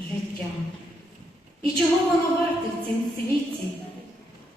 життя. І чого воно варте в цім світі?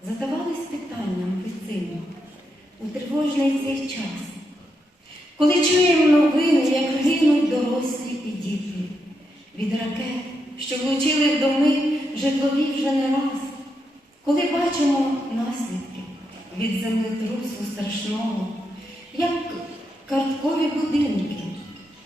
Задавались питанням весину у тривожний цей час. Коли чуємо новини, як гинуть дорослі і діти, від ракет, що влучили в доми житлові вже не раз, коли бачимо наслідки від землетрусу страшного, як карткові будинки,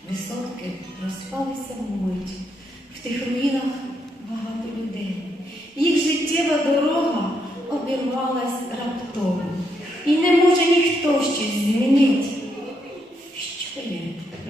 висотки розпалися вмить, в тих руїнах багато людей. Їх життєва дорога обірвалась раптово, і не може ніхто щось змінити. Що є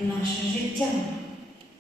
наше життя?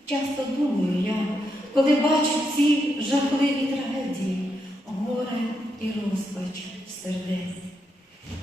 Часто думаю я, коли бачу ці жахливі трагедії, горе і розпач сердець.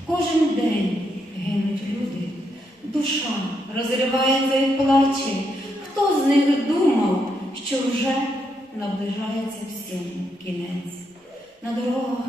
Кожен день гинуть люди, душа розривається і плаче. Хто з них думав, що вже наближається всім кінець? На дорогах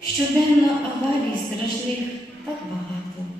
щоденно аварій страшних так багато.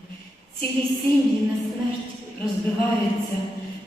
Цілі сім'ї на смерть розбиваються,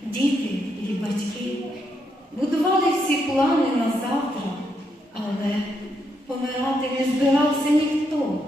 діти і батьки. Будували всі плани на завтра, але помирати не збирався ніхто,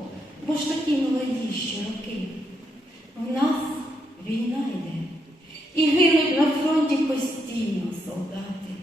бо ж такі молоді ще роки. В нас війна йде, і гинуть на постійно солдати.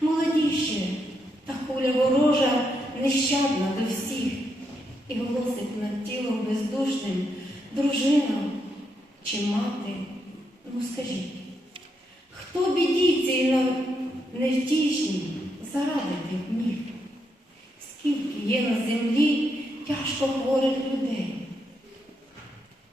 Молоді ще, та хуля ворожа нещадна до всіх, і голосить над тілом бездушним дружина чи мати. Ну скажіть, хто біді цій невтішній зарадити вмів? Скільки є на землі тяжко хворих людей,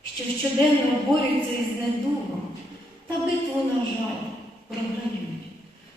що щоденно борються із недугом, та битву, на жаль, програють.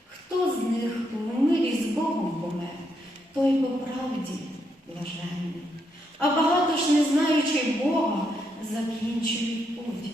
Хто з них в мирі з Богом помер, той по правді блаженний. А багато ж, не знаючи Бога, закінчують путь.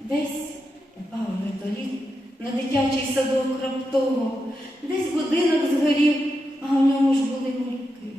Десь упав вертоліт на дитячий садок раптово, десь будинок згорів, а в ньому ж були моряки.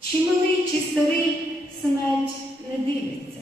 Чи малий, чи старий смерть не дивиться,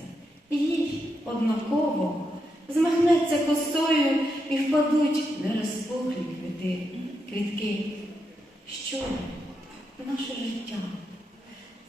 їй однаково змахнеться косою і впадуть нерозпухлі квіти, квітки. Що наше життя?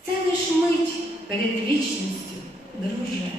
Це лиш мить перед вічністю, друже.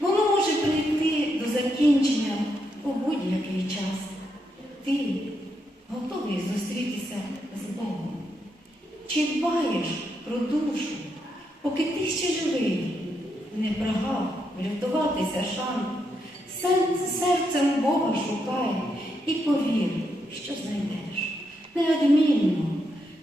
Воно може прийти до закінчення у будь-який час. Ти готовий зустрітися з Богом? Чи дбаєш про душу, поки ти ще живий, не прагав врятуватися шан? Серцем Бога шукай і повір, що знайдеш. Неодмінно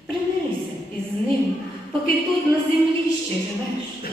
примирися із ним, поки тут на землі ще живеш,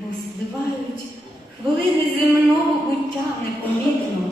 бо спливають хвилини земного буття непомітно,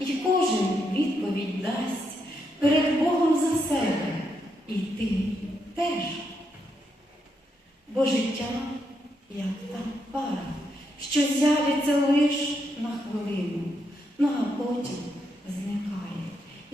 і кожен відповідь дасть перед Богом за себе, і ти теж. Бо життя, як та пара, що з'явиться лиш на хвилину, ну а потім.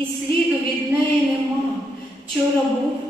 І сліду від неї нема. Вчора був,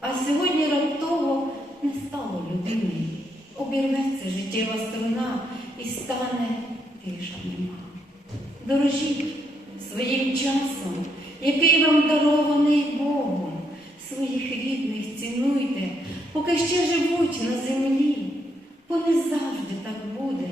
а сьогодні раптово не стало людиною. Обірветься життєва струна і стане тиша нема. Дорожіть своїм часом, який вам дарований Богом, своїх рідних цінуйте, поки ще живуть на землі, бо не завжди так буде.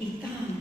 І там,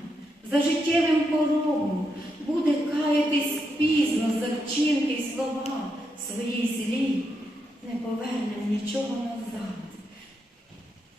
за життєвим порогом, буде каятись пізно за вчинки й слова свої злі, не повернемо нічого назад.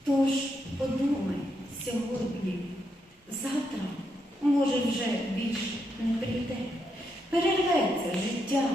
Тож подумай сьогодні, завтра, може, вже більш не прийде. Перерветься життя,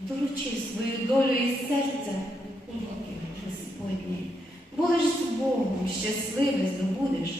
доручи свою долю із серця у руки Господні. Будеш з Богом щасливий здобудеш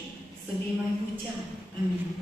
собі майбуття. Амінь.